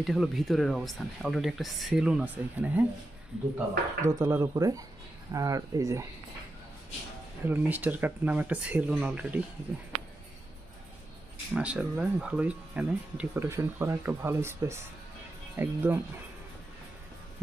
এটা হলো ভিতরের অবস্থান। অলরেডি একটা সেলুন আছে এখানে হ্যাঁ? দোতলা। দোতলার উপরে। আর এই যে হলো মিস্টার কাট নামে একটা সেলুন অলরেডি মাসাল্লাহ ভালোই এখানে ডেকোরেশন করা একটা ভালো স্পেস একদম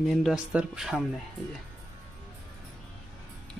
মেন রাস্তার সামনে এই যে।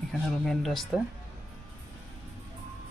এখানে হলো মেন রাস্তা।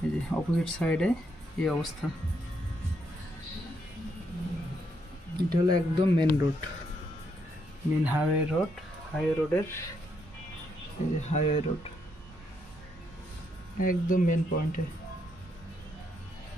এই যে অপোজিট সাইডে এই অবস্থা। এটা হলো একদম main road main highway road highway রোডের এই যে হাইওয়ে রোড একদম মেন পয়েন্টে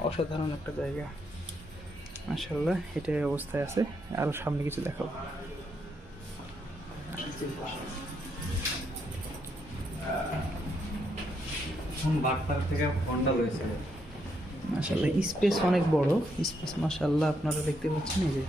অসাধারণ একটা জায়গা। মাসাল্লাহ এটাই অবস্থায় আছে। আরও সামনে কিছু দেখাবো মাসাল্লাহ স্পেস অনেক বড়। স্পেস মাসাল্লাহ আপনারা দেখতে পাচ্ছেন এই যে।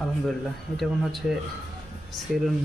আলহামদুলিল্লাহ, এটা মনে হচ্ছে সেলুন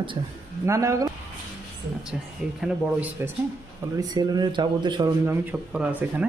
আচ্ছা না না, ওগুলো আচ্ছা এইখানে বড় স্পেস হ্যাঁ? অলরেডি সেলুনের যাবতীয় সরঞ্জাম সব করা আছে এখানে।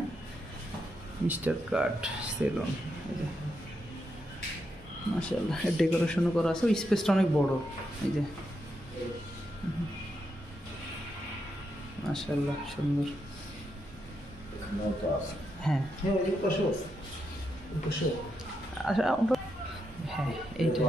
মিস্টার কাট সেলুন মাসাল্লাহ ডেকোরেশনও করা আছে। স্পেসটা অনেক বড়, এই যে। মাসাল্লাহ সুন্দর। হ্যাঁ। আমরা হ্যাঁ এইটা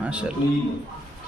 মাসাল্লাহ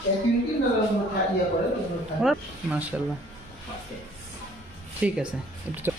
মাসাল্লাহ ঠিক আছে একটু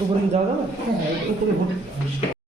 উপরে যাওয়া যাবে? যাওয়া যাবে